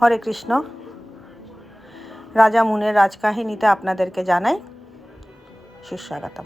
হরে কৃষ্ণ। রাজা মুনের রাজকাহিনীতে আপনাদেরকে জানাই সুস্বাগতম।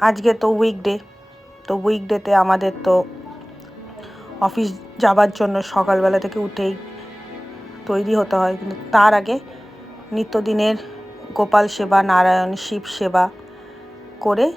আজকে তো উইকডে তো উইকডেতে আমাদের তো অফিস যাবার জন্য সকালবেলা থেকে উঠেই তৈরি হতে হয়। কিন্তু তার আগে নিত্যদিনের গোপাল সেবা, নারায়ণ শিব সেবা করে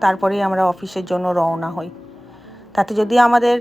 তারপরেই আমরা অফিসের জন্য রওনা হই। তাতে যদি আমাদের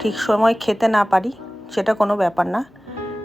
ঠিক সময় খেতে না পারি, সেটা কোনো ব্যাপার না।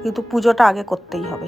কিন্তু পুজোটা আগে করতেই হবে।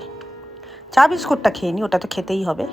চা বিস্কুটটা খেয়ে নিই ওটা তো খেতেই হবে।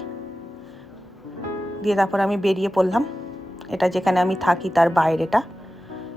দিয়ে তারপর আমি বেরিয়ে পড়লাম। এটা যেখানে আমি থাকি, তার বাইরেটা।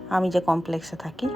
আমি যে কমপ্লেক্সে থাকি।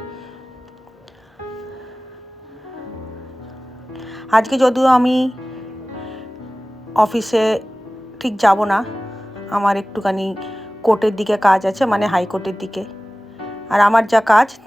আজকে যদিও আমি অফিসে ঠিক যাব না, আমার একটুখানি কোর্টের দিকে কাজ আছে মানে হাইকোর্টের দিকে। আর আমার যা কাজ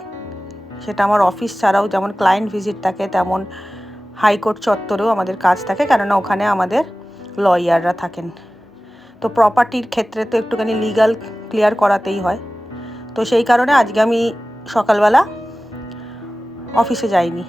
সেটা আমার অফিস ছাড়াও যেমন ক্লায়েন্ট ভিজিট থাকে, তেমন হাইকোর্ট চত্বরেও আমাদের কাজ থাকে, কেননা ওখানে আমাদের লয়াররা থাকেন। তো প্রপার্টির ক্ষেত্রে তো একটুখানি লিগাল ক্লিয়ার করাতেই হয়। তো সেই কারণে আজকে আমি সকালবেলা অফিসে যাইনি।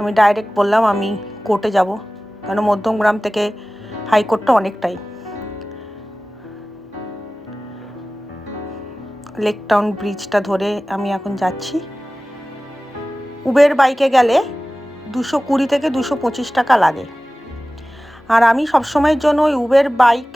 আমি ডাইরেক্ট বললাম, আমি কোর্টে যাব, কেন মধ্যমগ্রাম থেকে হাইকোর্টটা অনেকটাই। লেক টাউন ব্রিজটা ধরে আমি এখন যাচ্ছি। উবের বাইকে গেলে দুশো কুড়ি থেকে দুশো পঁচিশ টাকা লাগে। আর আমি সবসময়ের জন্য ওই উবের বাইক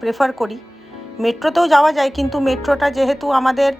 প্রেফার করি। মেট্রোতেও যাওয়া যায়, কিন্তু মেট্রোটা যেহেতু আমাদের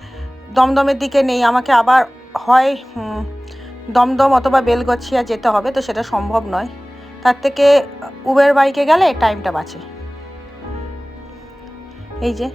দমদমের দিকে নেই, আমাকে আবার হয় দমদম অথবা বেলগছিয়া যেতে হবে, তো সেটা সম্ভব নয়। তার থেকে উবের বাইকে গেলে টাইমটা বাঁচে। এই যে,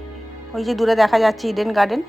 ওই যে দূরে দেখা যাচ্ছে ইডেন গার্ডেন্স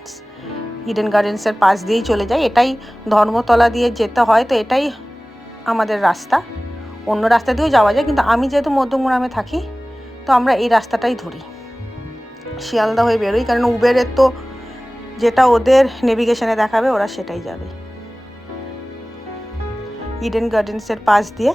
ইডেন গার্ডেন্সের পাশ দিয়েই চলে যায়। এটাই ধর্মতলা দিয়ে যেতে হয়, তো এটাই আমাদের রাস্তা। অন্য রাস্তা দিয়েও যাওয়া যায়, কিন্তু আমি যেহেতু মধ্যমগ্রামে থাকি, তো আমরা এই রাস্তাটাই ধরি। শিয়ালদা হয়ে বেরোই, কারণ উবেরের তো যেটা ওদের নেভিগেশনে দেখাবে, ওরা সেটাই যাবে। ইডেন গার্ডেন্সের পাশ দিয়ে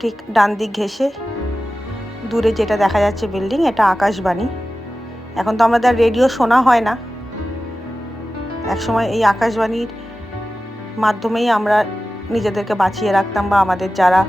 ঠিক ডান দিক ঘেসে দূরে যেটা দেখা যাচ্ছে বিল্ডিং এটা আকাশবাণী। এখন তো আমাদের রেডিও শোনা হয় না। একসময় এই আকাশবাণীর মাধ্যমেই আমরা নিজেদেরকে বাঁচিয়ে রাখতাম বা আমাদের যারা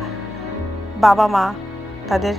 বাবা মা, তাদের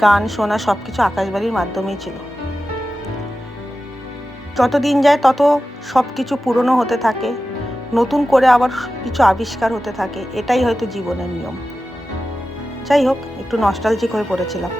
গান শোনা সব কিছু আকাশবাণীর মাধ্যমেই ছিল। যত দিন যায় তত সব কিছু পুরনো হতে থাকে, নতুন করে আবার কিছু আবিষ্কার হতে থাকে, এটাই হয়তো জীবনের নিয়ম। যাই হোক, একটু নস্টালজিক হয়ে পড়েছিলাম।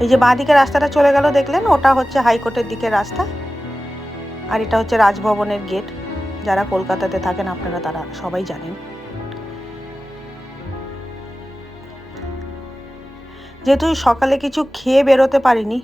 এই যে বাঁ দিকে রাস্তাটা চলে গেল দেখলেন, ওটা হচ্ছে হাইকোর্টের দিকের রাস্তা। আর এটা হচ্ছে রাজভবনের গেট। যারা কলকাতাতে থাকেন আপনারা তারা সবাই জানেন। যেহেতু সকালে কিছু খেয়ে বেরোতে পারিনি,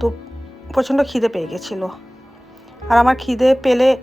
তো প্রচণ্ড খিদে পেয়ে গেছিল। আর আমার খিদে পেলে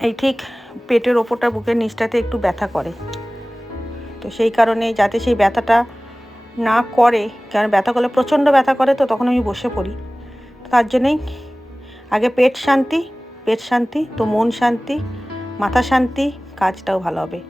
এই ঠিক পেটের ওপরটা, বুকের নিচটাতে একটু ব্যথা করে। তো সেই কারণে যাতে সেই ব্যথাটা না করে কারণ ব্যথা করলে, প্রচণ্ড ব্যথা করে তো, তখন আমি বসে পড়ি। তার জন্যেই আগে পেট শান্তি পেট শান্তি, তো মন শান্তি, মাথা শান্তি, কাজটাও ভালো হবে।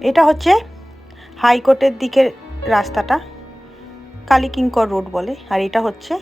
এটা হচ্ছে হাইকোর্টের দিকের রাস্তাটা, কালীকিঙ্কর রোড বলে, আর এটা হচ্ছে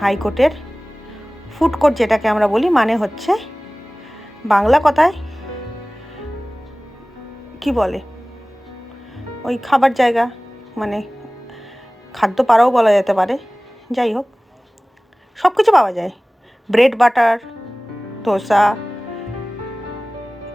হাইকোর্টের ফুড কোর্ট যেটাকে আমরা বলি মানে হচ্ছে বাংলা কথায় কি বলে? ওই খাবার জায়গা মানে খাদ্য পাড়াও বলা যেতে পারে, যাই হোক। সব কিছু পাওয়া যায়। ব্রেড বাটার, ধোসা,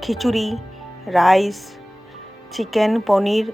খিচুড়ি, রাইস, চিকেন, পনির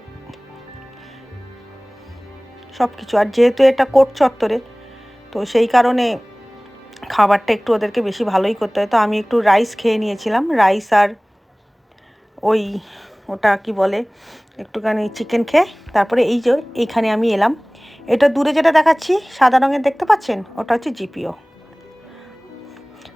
সব কিছু আর যেহেতু এটা কোট চত্বরে, তো সেই কারণে খাবারটা একটু ওদেরকে বেশি ভালোই করতে হয়। তো আমি একটু রাইস খেয়ে নিয়েছিলাম। রাইস আর ওই, ওটা কি বলে? একটুখানি চিকেন খেয়ে তারপরে এই যে এইখানে আমি এলাম। এটা দূরে যেটা দেখাচ্ছি, সাদা রঙের দেখতে পাচ্ছেন? ওটা হচ্ছে জিপিও।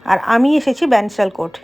আর আমি এসেছি ব্যান্সাল কোর্ট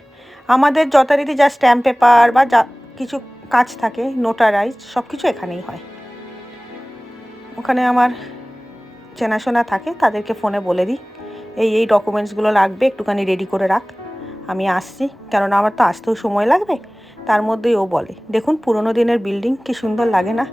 আমাদের যথারীতি যা স্ট্যাম্প পেপার বা যা কিছু কাজ থাকে নোটারাইজ সব কিছু এখানেই হয়। ওখানে আমার চেনাশোনা থাকে, তাদেরকে ফোনে বলে দিই। এই এই ডকুমেন্টসগুলো লাগবে, একটুখানি রেডি করে রাখ। আমি আসছি। কেননা আমার তো আসতেও সময় লাগবে। তার মধ্যেই ও বলে, দেখুন, পুরোনো দিনের বিল্ডিং, কি সুন্দর লাগে না?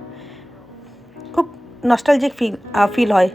খুব নস্টালজিক ফিল ফিল হয়।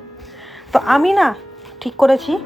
তো আমি না, ঠিক করেছি,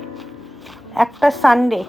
একটা সানডে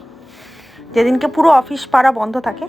যেদিনকে পুরো অফিস পাড়া বন্ধ থাকে,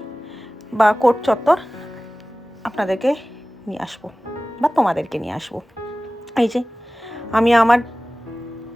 বা কোর্ট চত্বর, আপনাদেরকে নিয়ে আসব, বা তোমাদেরকে নিয়ে আসব। এই যে, আমি আমার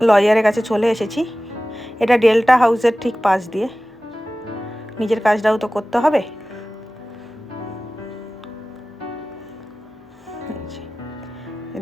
লয়ারের কাছে চলে এসেছি। এটা ডেল্টা হাউসের ঠিক পাশ দিয়ে। নিজের কাজটাও তো করতে হবে।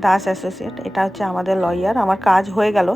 দাস অ্যাসোসিয়েট এটা হচ্ছে আমাদের লয়ার আমার কাজ হয়ে গেল।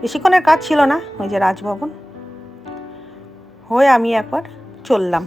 বেশিক্ষণের কাজ ছিল না, ওই যে রাজভবন। হয়ে আমি একবার চললাম।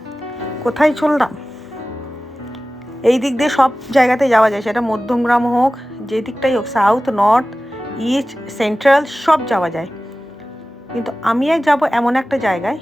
কোথায় চললাম? এই দিক দিয়ে সব জায়গাতে যাওয়া যায়, সেটা মধ্যমগ্রাম হোক, যে দিকটাই হোক সাউথ নর্থ ইস্ট সেন্ট্রাল সব যাওয়া যায়। কিন্তু আমি এক যাব এমন একটা জায়গায়,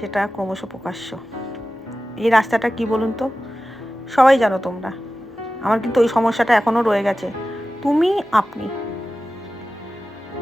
সেটা ক্রমশ প্রকাশ্য। এই রাস্তাটা কি বলুন তো? সবাই জানো তোমরা। আমার কিন্তু ওই সমস্যাটা এখনও রয়ে গেছে। তুমি, আপনি।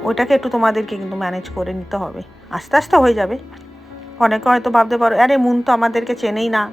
ওইটাকে একটু তোমাদেরকে কিন্তু ম্যানেজ করে নিতে হবে। আস্তে আস্তে হয়ে যাবে। অনেকে হয়তো ভাবতে পারো, আরে, মুন তো আমাদেরকে চেনেই না।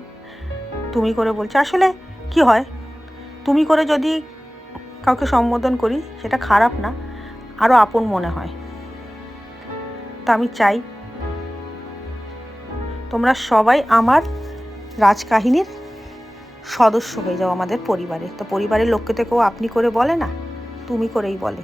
তুমি করে বলছে, আসলে কি হয়? তুমি করে যদি কাউকে সম্বোধন করি, সেটা খারাপ না আরও আপন মনে হয়। তো আমি চাই তোমরা সবাই আমার রাজকাহিনীর সদস্য হয়ে যাও আমাদের পরিবারে। তো পরিবারের লোককে তো কেউ আপনি করে বলে না, তুমি করেই বলে।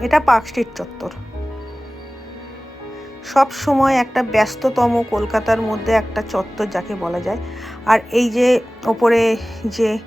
এটা পার্ক স্ট্রিট চত্বর। সব সময় একটা ব্যস্ততম কলকাতার মধ্যে একটা চত্বর যাকে বলা যায়। আর এই যে ওপরে যে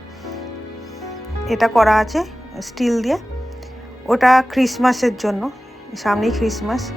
এটা করা আছে, স্টিল দিয়ে, ওটা ক্রিসমাসের জন্য, সামনেই ক্রিসমাস,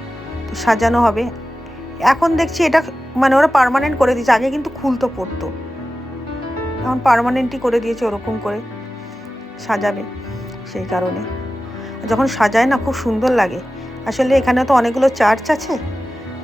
তো সাজানো হবে। এখন দেখছি এটা মানে ওরা পারমানেন্ট করে দিয়েছে। আগে কিন্তু খুলতো, পড়তো। এখন পার্মানেন্টই করে দিয়েছে ওরকম করে সাজাবে সেই কারণে। যখন সাজায় না খুব সুন্দর লাগে। আসলে এখানে তো অনেকগুলো চার্চ আছে,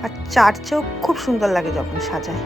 আর চার্চেও খুব সুন্দর লাগে যখন সাজায়।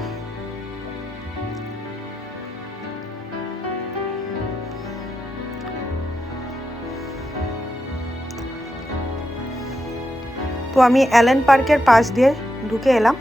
তো আমি অ্যালেন পার্কের পাশ দিয়ে ঢুকে এলাম।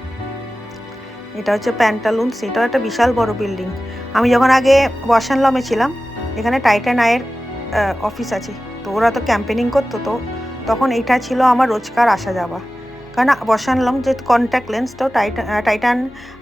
এটা হচ্ছে প্যান্টালুন, সেটাও একটা বিশাল বড় বিল্ডিং। আমি যখন আগে বসানলমে ছিলাম, এখানে টাইটান আয়ের অফিস আছে। তো ওরা তো ক্যাম্পেনিং করতো, তো তখন এটা ছিল আমার রোজকার আসা যাওয়া। কারণ বসানলাম যে কন্ট্যাক্ট লেন্স তো টাইটান টাইটান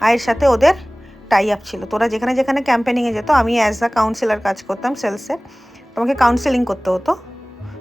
আয়ের সাথে ওদের টাই আপ ছিল তোরা যেখানে যেখানে ক্যাম্পেনিংয়ে যেত, আমি অ্যাজ আ কাউন্সিলার কাজ করতাম সেলসে তোমাকে কাউন্সেলিং করতে হতো।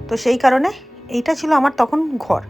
তো সেই কারণে এইটা ছিল আমার তখন ঘর।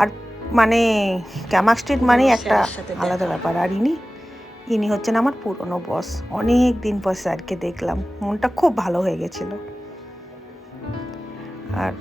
আর মানে ক্যামাক স্ট্রিট মানেই একটা আলাদা ব্যাপার। আর ইনি ইনি হচ্ছেন আমার পুরনো বস অনেক দিন পর স্যারকে দেখলাম। মনটা খুব ভালো হয়ে গেছিল। আর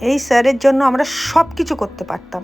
এই স্যারের জন্য আমরা সব কিছু করতে পারতাম।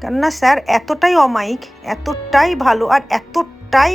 কেননা স্যার এতটাই অমায়িক এতটাই ভালো আর এতটাই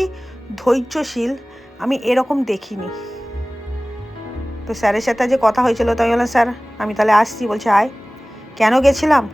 ধৈর্যশীল আমি এরকম দেখিনি। তো স্যারের সাথে যে কথা হয়েছিল তাই বললাম স্যার আমি তাহলে আসছি। বলছে আয়। কেন গেছিলাম?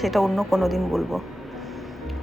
সেটা অন্য কোনো দিন বলব।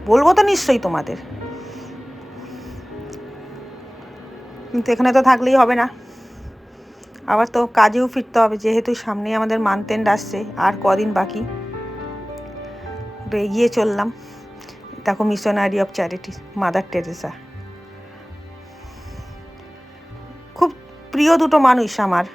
বলব তো নিশ্চয়ই তোমাদের। কিন্তু এখানে তো থাকলেই হবে না। আবার তো কাজেও ফিরতে হবে, যেহেতু সামনে আমাদের মানতেন্ড আসছে, আর কদিন বাকি? এগিয়ে চললাম। দেখো missionary of charity mother Teresa খুব প্রিয় দুটো মানুষ আমার।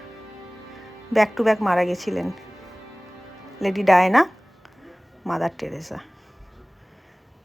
ব্যাক টু ব্যাক মারা গেছিলেন। Lady Diana mother Teresa.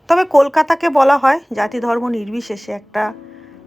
তবে কলকাতাকে বলা হয় জাতি ধর্ম নির্বিশেষে একটা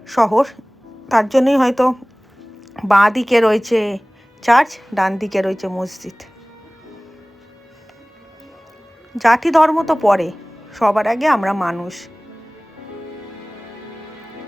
শহর। তার জন্যই হয়তো বাঁ দিকে রয়েছে চার্চ, ডান দিকে রয়েছে মসজিদ। জাতি ধর্ম তো পরে সবার আগে আমরা মানুষ।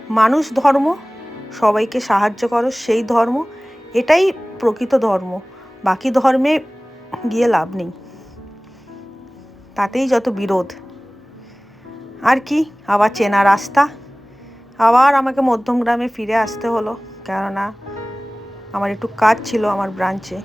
মানুষ ধর্ম, সবাইকে সাহায্য করো, সেই ধর্ম, এটাই প্রকৃত ধর্ম। বাকি ধর্মে গিয়ে লাভ নেই। তাতেই যত বিরোধ। আর কি, আবার চেনা রাস্তা। আবার আমাকে মধ্যমগ্রামে ফিরে আসতে হলো, কেননা আমার একটু কাজ ছিল আমার ব্রাঞ্চে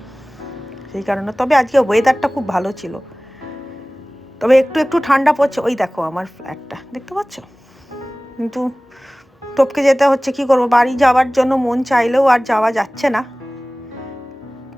সেই কারণে, তবে আজকে ওয়েদারটা খুব ভালো ছিল। তবে একটু একটু ঠান্ডা পড়ছে। ওই দেখো আমার ফ্ল্যাটটা দেখতে পাচ্ছ? কিন্তু টপকে যেতে হচ্ছে, কি করব? বাড়ি যাওয়ার জন্য মন চাইলেও আর যাওয়া যাচ্ছে না।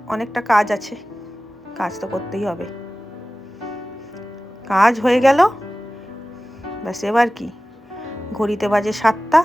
অনেকটা কাজ আছে। কাজ তো করতেই হবে। কাজ হয়ে গেল। ব্যাস, এবার কি? ঘড়িতে বাজে সাতটা।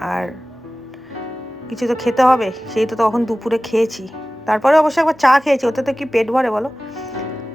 আর কিছু তো খেতে হবে, সেই তো তখন দুপুরে খেয়েছি। তারপরে অবশ্য একবার চা খেয়েছি, ওতে তো কি পেট ভরে বলো?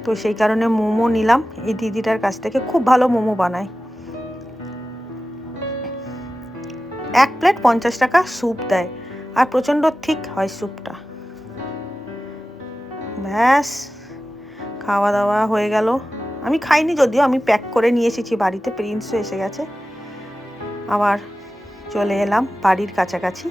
তো সেই কারণে মোমো নিলাম। এই দিদিটার কাছ থেকে খুব ভালো মোমো বানায়। এক প্লেট পঞ্চাশ টাকা স্যুপ দেয়, আর প্রচণ্ড ঠিক হয় স্যুপটা। ব্যাস। খাওয়া দাওয়া হয়ে গেল। আমি খাইনি যদিও, আমি প্যাক করে নিয়ে এসেছি। বাড়িতে প্রিন্সও এসে গেছে। আবার চলে এলাম বাড়ির কাছাকাছি।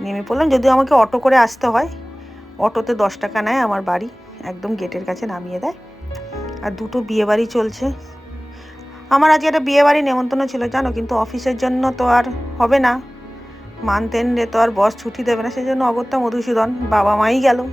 নেমে পড়লাম। যদিও আমাকে অটো করে আসতে হয়। অটোতে দশ টাকা নেয় আমার বাড়ি। একদম গেটের কাছে নামিয়ে দেয়। আর দুটো বিয়ে বাড়ি চলছে। আমার আজকে একটা বিয়ে বাড়ি নেমন্তন্ন ছিল, জানো? কিন্তু অফিসের জন্য তো আর হবে না। মান্থ এন্ডে তো আর বস ছুটি দেবে না। সেই জন্য অগত্যা মধুসূদন বাবা মাই গেল।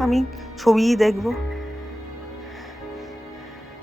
আমি ছবিই দেখব।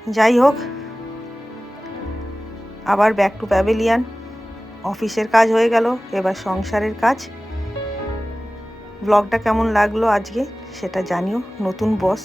যাই হোক, আবার ব্যাক টু প্যাভেলিয়ান অফিসের কাজ হয়ে গেল, এবার সংসারের কাজ। ব্লগটা কেমন লাগল আজকে সেটা জানিও, নতুন বস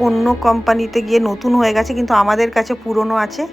অন্য কোম্পানিতে গিয়ে নতুন হয়ে গেছে, কিন্তু আমাদের কাছে পুরনো আছে।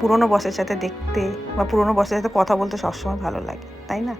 পুরনো বসের সাথে দেখতে বা পুরনো বসের সাথে কথা বলতে সবসময় ভালো লাগে, তাই না?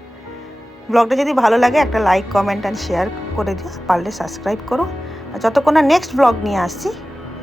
ব্লগটা যদি ভালো লাগে, একটা লাইক কমেন্ট অ্যান্ড শেয়ার করে দিও। পারলে সাবস্ক্রাইব করো। আর যতক্ষণ না নেক্সট ব্লগ নিয়ে আসছি,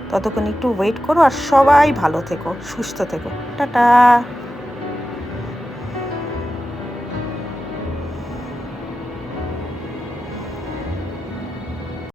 ততক্ষণ একটু ওয়েট করো। আর সবাই ভালো থেকো, সুস্থ থেকো। টাটা!